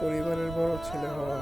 পরিবারের বড় ছেলে হওয়া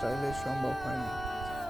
চাইলে সম্ভব হয় না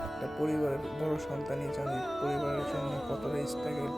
একটা পরিবারের বড় সন্তানই জানে পরিবারের জন্য কতটা স্ট্রাগল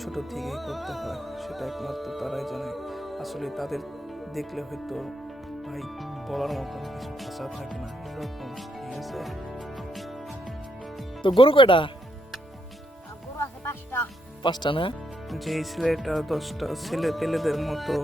ছোট থেকেই করতে হয় সেটা একমাত্র তারাই জানে। আসলে তাদের দেখলে হয়তো ভাই বলার মতন কিছু ভাষা থাকে না এরকম ঠিক আছে? তো গরু কয়টা? গরু আছে পাঁচটা। পাঁচটা না? যে ছেলেটা দশটা ছেলে পেলেদের মতো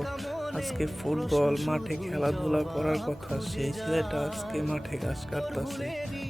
আজকে ফুটবল মাঠে খেলাধুলা করার কথা সেই ছেলেটা আজকে মাঠে ঘাস কাটতেছে।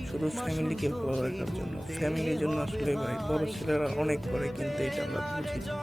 শুধু ফ্যামিলিকে ভালো রাখার জন্য। ফ্যামিলির জন্য আসলে ভাই বড় ছেলেরা অনেক করে কিন্তু এটা আমরা বুঝি না।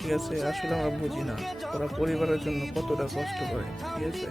ঠিক আছে? আসলে আমরা বুঝি না। ওরা পরিবারের জন্য কতটা কষ্ট করে ঠিক আছে?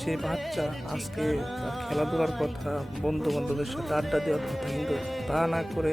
সেই বাচ্চা আজকে তার খেলাধুলার কথা বন্ধু বান্ধবের সাথে আড্ডা দেওয়ার কথা কিন্তু তা না করে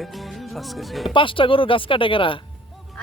আজকে সে পাঁচটা গরু গাছ কাটে কেরা?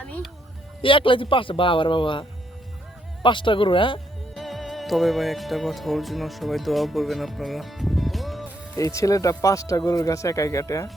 আমি? একলাই তুই পাঁচটা বাবার বাবা। পাঁচটা গরু হ্যাঁ? তবে ভাই একটা কথা ওর জন্য সবাই দোয়া করবেন আপনারা। এই ছেলেটা পাঁচটা গরুর গাছ একাই কাটে হ্যাঁ?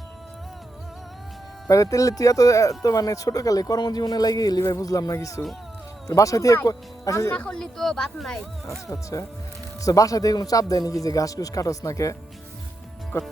মানে তাহলে তুই এত এত মানে ছোটকালে কর্মজীবনে লাগিয়ে গেলি ভাই বুঝলাম না কিছু। বাসা থেকে আচ্ছা রান্না করলি তো ভাত নাই। আচ্ছা আচ্ছা। তো বাসা থেকে কোনো চাপ দেয় নাকি যে ঘাস ঘুষ কাটস না কে?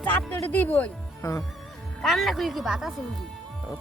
চার তো দিবই। হ্যাঁ। রান্না করলি কি ভাত আছে নাকি?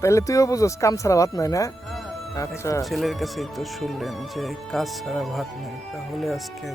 তাহলে তুইও বুঝোস কাম ছাড়া ভাত নাই না? আচ্ছা। ছেলের কাছে তো শুনলেন যে কাজ ছাড়া ভাত নেই তাহলে আজকে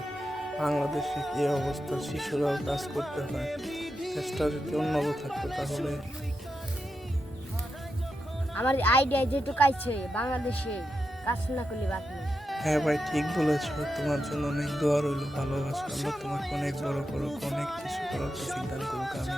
বাংলাদেশে কি অবস্থা? শিশুরাও কাজ করতে হয় চেষ্টা যদি উন্নত থাকতো তাহলে? আমার আইডিয়া যেটুকু আছে বাংলাদেশে কাজ না করলে ভাত নাই। হ্যাঁ ভাই ঠিক বলেছ। তোমার জন্য অনেক দোয়া রইল ভালোবাসা আল্লাহ তোমাকে অনেক বড় করুক অনেক কিছু করার তো সিদ্ধান্ত করুক আমি